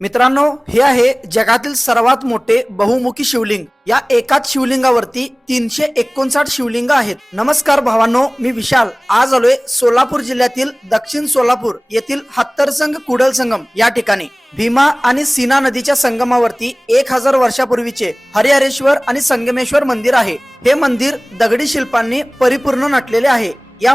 मित्रांनो हे आहे जगातील सर्वात मोठे बहुमुखी शिवलिंग. या एकाच शिवलिंगावरती तीनशे एकोणसाठ शिवलिंग आहेत. नमस्कार भावांनो मी विशाल. आज आलोय सोलापूर जिल्ह्यातील दक्षिण सोलापूर येथील हत्तरसंग कुडल संगम या ठिकाणी. भीमा आणि सीना नदीच्या संगमावरती एक हजार वर्षापूर्वीचे हरिहरेश्वर आणि संगमेश्वर मंदिर आहे. हे मंदिर दगडी शिल्पांनी परिपूर्ण नटलेले आहे. या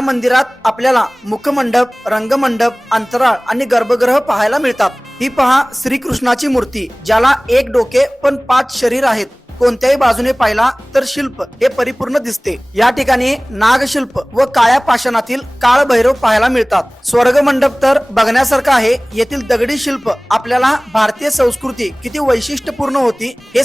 मंदिरात आपल्याला मुखमंडप रंगमंडप अंतराळ आणि गर्भगृह पाहायला मिळतात. ही पहा श्रीकृष्णाची मूर्ती ज्याला एक डोके पण पाच शरीर आहेत. कोणत्याही बाजूने पाहिला तर शिल्प हे परिपूर्ण दिसते. या ठिकाणी नागशिल्प व काळ्या पाषाणातील काळ भैरव पाहायला मिळतात. स्वर्ग मंडप तर बघण्यासारखं आहे. येथील दगडी शिल्प आपल्याला भारतीय संस्कृती किती वैशिष्ट्यपूर्ण होती हे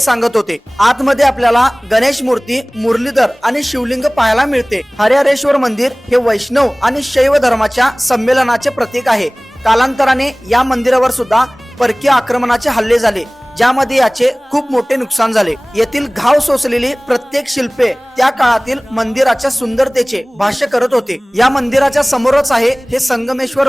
सांगत होते. आतमध्ये आपल्याला गणेश मूर्ती मुरलीधर आणि शिवलिंग पाहायला मिळते. हरिहरेश्वर मंदिर हे वैष्णव आणि शैव धर्माच्या संमेलनाचे प्रतीक आहे. कालांतराने या मंदिरावर सुद्धा परकीय आक्रमणाचे हल्ले झाले. ज्यामध्ये याचे खूप मोठे नुकसान झाले. येथील घाव सोसलेली प्रत्येक शिल्पे त्या काळातील मंदिराच्या सुंदरतेचे भाष्य करत होते. या मंदिराच्या समोरच आहे हे संगमेश्वर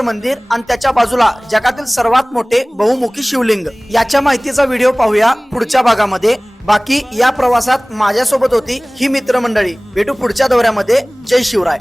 मंदिर आणि त्याच्या बाजूला जगातील सर्वात मोठे बहुमुखी शिवलिंग. याच्या माहितीचा व्हिडिओ पाहूया पुढच्या भागामध्ये. बाकी या प्रवासात माझ्यासोबत होती ही मित्रमंडळी. भेटू पुढच्या दौऱ्यामध्ये. जय शिवराय.